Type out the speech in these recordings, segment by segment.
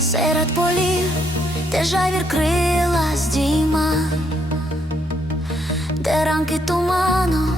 серед полів, де жавір крила здійма, де ранки туману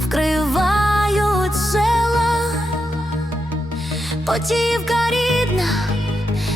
вкривають села, Потівка рідна,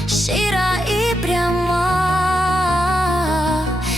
щира і пряма,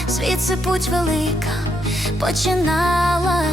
звідси путь велика починалась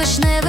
і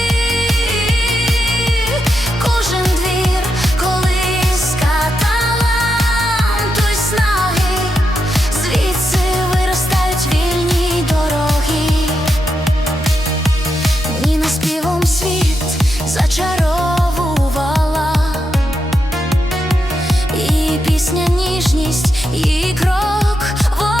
пісня ніжність, і крок вогонь.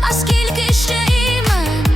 А скільки ще імен,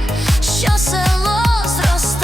що село зростало,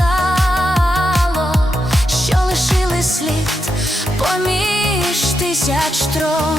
що лишили слід поміж тисяч трон.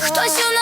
Хтось у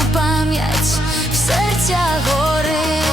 рідна пам'ять в серця горить.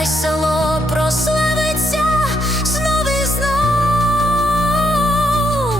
Хай село прославиться знов і знов,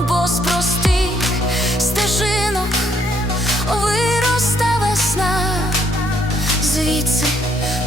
бо з простих стежинок вироста весна, звідси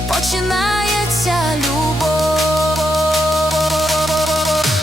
починається любов.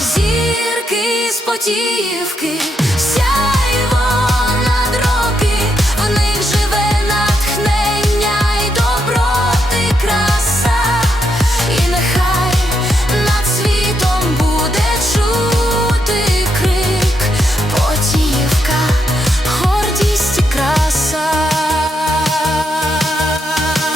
Зірки з потівки,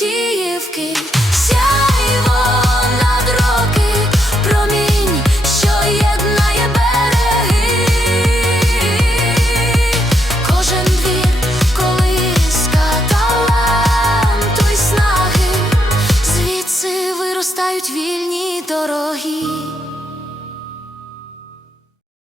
Авдіївки.